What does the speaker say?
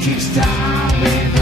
keeps driving.